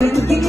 Tranquilidad en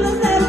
love that.